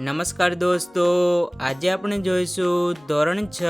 નમસ્કાર દોસ્તો, આજે આપણે જોઈશું ધોરણ છ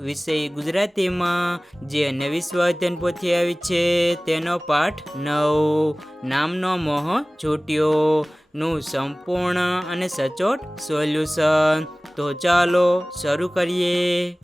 વિષય ગુજરાતીમાં. જે નવી સ્વાધ્યન પોથી આવી છે, તેનો પાઠ નવ. નામનો મોહ છૂટ્યો નું સંપૂર્ણ અને સચોટ સોલ્યુશન. તો ચાલો શરૂ કરીએ.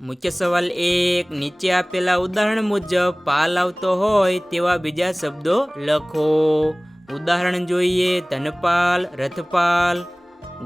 મુખ્ય સવાલ એક, નીચે આપેલા ઉદાહરણ મુજબ પાલ આવતો હોય તેવા બીજા શબ્દો લખો. ઉદાહરણ જોઈએ, ધનપાલ, રથપાલ,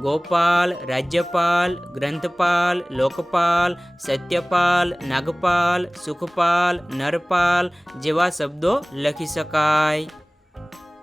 ગોપાલ, રાજ્યપાલ, ગ્રંથપાલ, લોકપાલ, સત્યપાલ, નાગપાલ, સુખપાલ, નરપાલ જેવા શબ્દો લખી શકાય.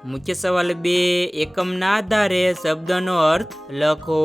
મુખ્ય સવાલ બે, એકમના આધારે શબ્દનો અર્થ લખો.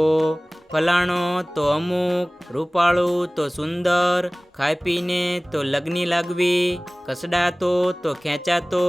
ફલાણો તો અમુક, રૂપાળું તો સુંદર ખાઈ પીને તો લગ્ની લાગવી કસડાતો તો ખેંચાતો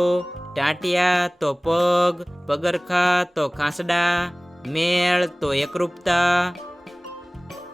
ટાંટિયા તો પગ, પગરખા તો ખાંસડા, મેળ તો એકરૂપતા.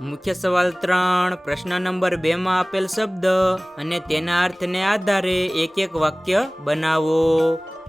મુખ્ય સવાલ ત્રણ, પ્રશ્ન નંબર બેમાં આપેલ શબ્દ અને તેના અર્થને આધારે એક એક વાક્ય બનાવો.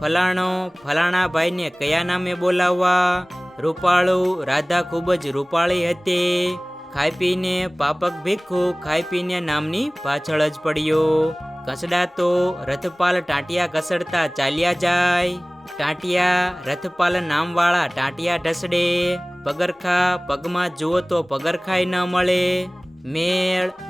ફલાણો ફલાણા ભાઈને કયા નામે બોલાવવા? રૂપાળું, રાધા ખૂબ જ રૂપાળી હતી. ખાઈ પીને પાપક ભીખુ, ખાઈ પીને નામની પાછળ જ પડ્યો. કસડાતો રથપાલ ટાંટિયા કસડતા ચાલ્યા જાય. ટાંટિયા, રથપાલ નામવાળા ટાંટિયા ઢસડે. પગરખા પગમાં જુઓ તો પગરખાય ન મળે. મેળ,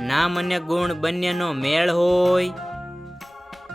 નામ અને ગુણ બંનેનો મેળ હોય.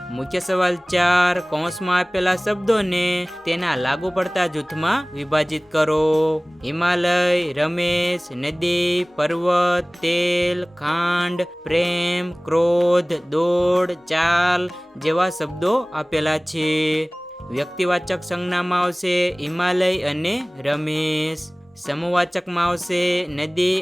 મુખ્ય સવાલ ચાર, કૌંસમાં આપેલા શબ્દોને તેના લાગુ પડતા જૂથમાં વિભાજિત કરો. હિમાલય, રમેશ, નદી, પર્વત, તેલ, ખાંડ, પ્રેમ, ક્રોધ, દોડ, ચાલ જેવા શબ્દો આપેલા છે. વ્યક્તિવાચક સંજ્ઞામાં આવશે હિમાલય અને રમેશ. સમૂહવાચકમાં આવશે નદી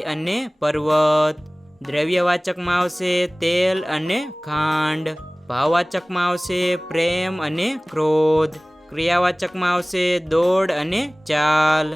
અને પર્વત. દ્રવ્યવાચકમાં આવશે તેલ અને ખાંડ. ભાવવાચકમાં આવશે પ્રેમ અને ક્રોધ. ક્રિયાવાચકમાં આવશે દોડ અને ચાલ.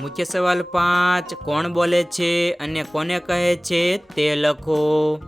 મુખ્ય સવાલ પાંચ, કોણ બોલે છે અને કોને કહે છે તે લખો.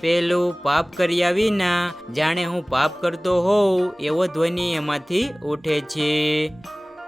પેલું, પાપ કર્યા વિના જાણે હું પાપ કરતો હોઉં એવો ધ્વનિ એમાંથી ઉઠે છે.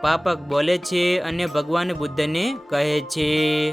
પાપક બોલે છે અને ભગવાન બુદ્ધને કહે છે.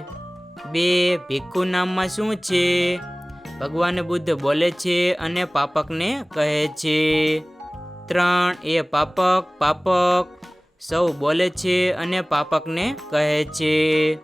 બે ભિક્ષુ નામમાં શું છે? ભગવાન બુદ્ધ બોલે છે અને પાપકને કહે છે. ત્રણ, એ પાપક પાપક. સૌ બોલે છે અને પાપકને કહે છે.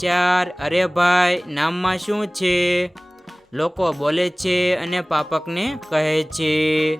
ચાર, અરે ભાઈ, નામમાં શું છે? લોકો બોલે છે અને પાપકને કહે છે.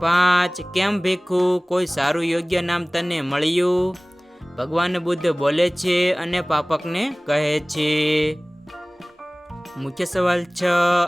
પાંચ, કેમ ભીખુ? કોઈ સારું યોગ્ય નામ તને મળ્યું? ભગવાન બુદ્ધ બોલે છે અને પાપકને કહે છે. મુખ્ય સવાલ છ.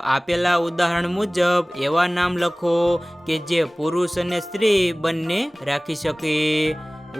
આપેલા ઉદાહરણ મુજબ, એવા નામ લખો કે જે પુરુષ અને સ્ત્રી બંને રાખી શકે.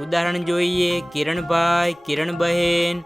ઉદાહરણ જોઈએ, કિરણભાઈ, કિરણબહેન.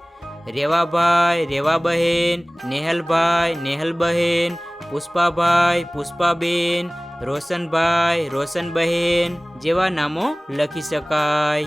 રેવાભાઈ, રેવાબહેન. નેહલભાઈ, નેહલબહેન. પુષ્પાભાઈ, પુષ્પાબેન. રોશનભાઈ, રોશનબહેન જેવા નામો લખી શકાય.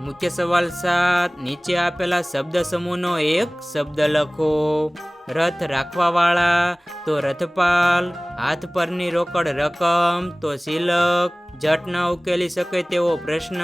મુખ્ય સવાલ સાત. નીચે આપેલા શબ્દ સમૂહનો એક શબ્દ લખો. રથ રાખવાવાળા, તો રથપાલ, હાથ પરની રોકડ રકમ, તો સિલક, જટ ન ઉકેલી શકે તેવો પ્રશ્ન,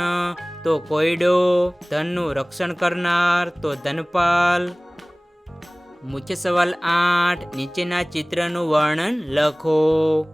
તો કોયડો, ધનનું રક્ષણ કરનાર, તો ધનપાલ. મુખ્ય સવાલ આઠ, નીચેના ચિત્રનું વર્ણન લખો.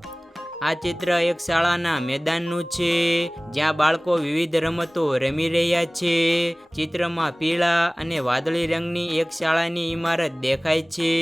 આ ચિત્ર એક શાળાના મેદાનનું છે, જ્યાં બાળકો વિવિધ રમતો રમી રહ્યા છે. ચિત્રમાં પીળા અને વાદળી રંગની એક શાળાની ઇમારત દેખાય છે,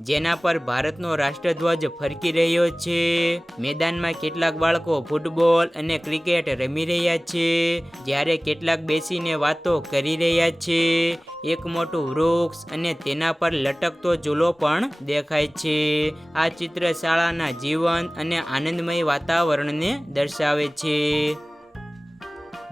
જેના પર ભારતનો રાષ્ટ્રધ્વજ ફરકી રહ્યો છે. મેદાનમાં કેટલાક બાળકો ફૂટબોલ અને ક્રિકેટ રમી રહ્યા છે, જ્યારે કેટલાક બેસીને વાતો કરી રહ્યા છે. એક મોટું વૃક્ષ અને તેના પર લટકતો ઝૂલો પણ દેખાય છે. આ ચિત્ર શાળાના જીવન અને આનંદમય વાતાવરણને દર્શાવે છે.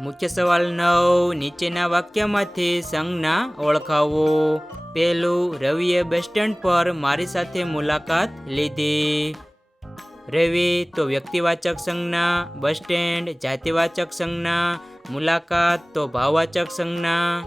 મુખ્ય સવાલ નવ, નીચેના વાક્યમાંથી સંજ્ઞા ઓળખાવો. પહેલું, રવિએ બસ સ્ટેન્ડ પર મારી સાથે મુલાકાત લીધી. રવિ, તો વ્યક્તિવાચક સંજ્ઞા, બસ સ્ટેન્ડ, જાતિવાચક સંજ્ઞા, મુલાકાત, તો ભાવવાચક સંજ્ઞા.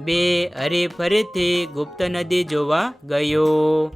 બે હરે ફરીથી ગુપ્ત નદી જોવા ગયો.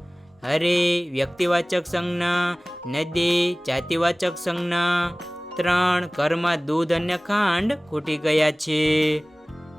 હરે વ્યક્તિવાચક સંજ્ઞા, નદી જાતિવાચક સંજ્ઞા. ત્રણ, ઘરમાં દૂધ અને ખાંડ ખૂટી ગયા છે.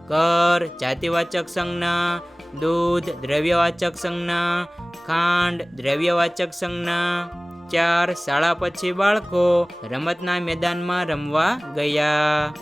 કર જાતિવાચક સંજ્ઞા. દૂધ, દ્રવ્યવાચક સંજ્ઞા. ખાંડ, દ્રવ્યવાચક સંજ્ઞા. ચાર, શાળા પછી બાળકો રમતના મેદાનમાં રમવા ગયા.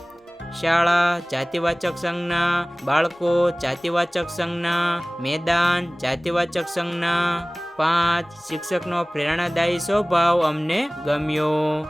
શાળા, જાતિવાચક સંજ્ઞા, બાળકો, જાતિવાચક સંજ્ઞા, મેદાન, જાતિવાચક સંજ્ઞા. પાંચ, શિક્ષકનો પ્રેરણાદાયી સ્વભાવ અમને ગમ્યો.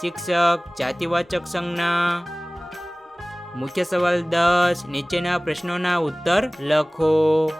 શિક્ષક, જાતિવાચક સંજ્ઞા. મુખ્ય સવાલ દસ, નીચેના પ્રશ્નોના ઉત્તર લખો.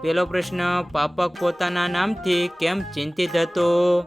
પેલો પ્રશ્ન, પાપક પોતાના નામથી કેમ ચિંતિત હતો?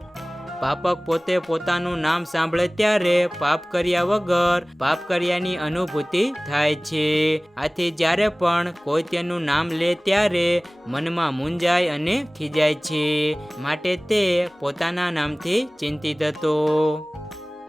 પાપક પોતે પોતાનું નામ સાંભળે ત્યારે પાપ કર્યા વગર પાપ કર્યાની અનુભૂતિ થાય છે. આથી જ્યારે પણ કોઈ તેનું નામ લે ત્યારે મનમાં મૂંઝાય અને ખીજાય છે. માટે તે પોતાના નામથી ચિંતિત હતો.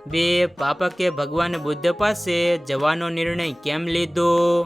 બે પાપકે ભગવાન બુદ્ધ પાસે જવાનો નિર્ણય કેમ લીધો?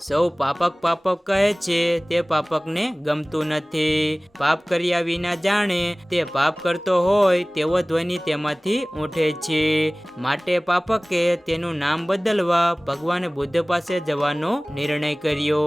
સૌ પાપક પાપક કહે છે, તે પાપકને ગમતું નથી. પાપ કર્યા વિના જાણે તે પાપ કરતો હોય તેવો ધ્વનિ તેમાંથી ઉઠે છે. માટે પાપકે તેનું નામ બદલવા ભગવાન બુદ્ધ પાસે જવાનો નિર્ણય કર્યો.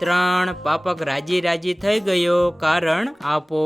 ત્રણ, પાપક રાજી રાજી થઈ ગયો. કારણ આપો.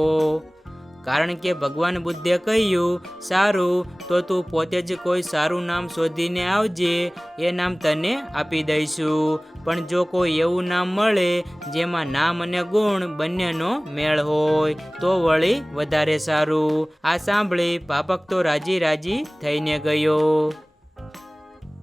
કારણ કે ભગવાન બુદ્ધે કહ્યું, સારું, તો તું પોતે જ કોઈ સારું નામ શોધીને આવજે, એ નામ તને આપી દઈશું. પણ જો કોઈ એવું નામ મળે, જેમાં નામ અને ગુણ બંનેનો મેળ હોય, તો વળી વધારે સારું. આ સાંભળી પાપક તો રાજી રાજી થઈને ગયો.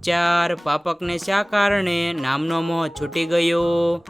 ચાર પાપકને શા કારણે નામનો મોહ છૂટી ગયો?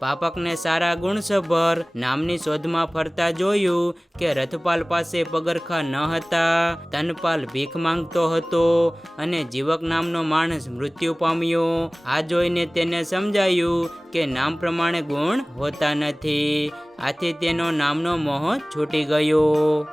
પાપકને સારા ગુણસભર નામની શોધમાં ફરતા જોયું કે રથપાલ પાસે પગરખા ન હતા. તનપાલ ભીખ માંગતો હતો અને જીવક નામનો માણસ મૃત્યુ પામ્યો. આ જોઈને તેને સમજાયું કે નામ પ્રમાણે ગુણ હોતા નથી. આથી તેનો નામનો મોહ છૂટી ગયો.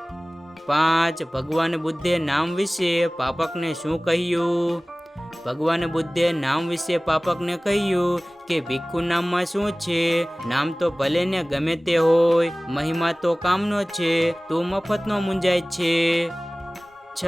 પાંચ, ભગવાન બુદ્ધે નામ વિશે પાપકને શું કહ્યું? ભગવાન બુદ્ધે નામ વિશે પાપકને કહ્યું કે ભિક્ષુ નામમાં શું છે? નામ તો ભલે ને ગમે તે હોય, મહિમા તો કામનો છે, તું મફતનો મુંજાય છે. છ,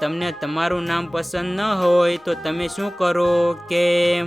તમને તમારું નામ પસંદ ન હોય તો તમે શું કરો? કે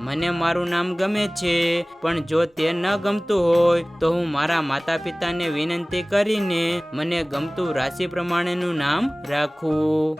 મને મારું નામ ગમે છે, પણ જો તે ન ગમતું હોય તો હું મારા માતા પિતાને વિનંતી કરીને મને ગમતું રાશિ પ્રમાણેનું નામ રાખું.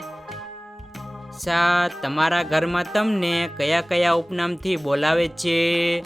સાત તમારા ઘરમાં તમને કયા કયા ઉપનામથી બોલાવે છે?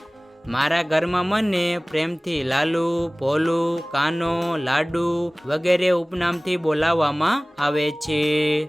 મારા ઘરમાં મને પ્રેમથી લાલુ ભોલુ કાનો, લાડુ વગેરે ઉપનામથી બોલાવવામાં આવે છે.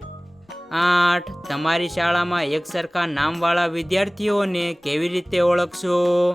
આઠ, તમારી શાળામાં એક સરખા નામવાળા વિદ્યાર્થીઓને કેવી રીતે ઓળખશો?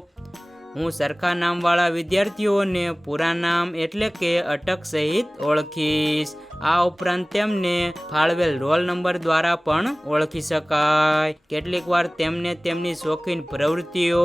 હું સરખા નામવાળા વિદ્યાર્થીઓને પૂરા નામ એટલે કે અટક સહિત ઓળખીશ. આ ઉપરાંત તેમને ફાળવેલ રોલ નંબર દ્વારા પણ ઓળખી શકાય. કેટલીક વાર તેમને તેમની શોખીન પ્રવૃત્તિઓ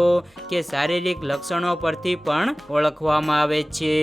કે શારીરિક લક્ષણો પરથી પણ ઓળખવામાં આવે છે.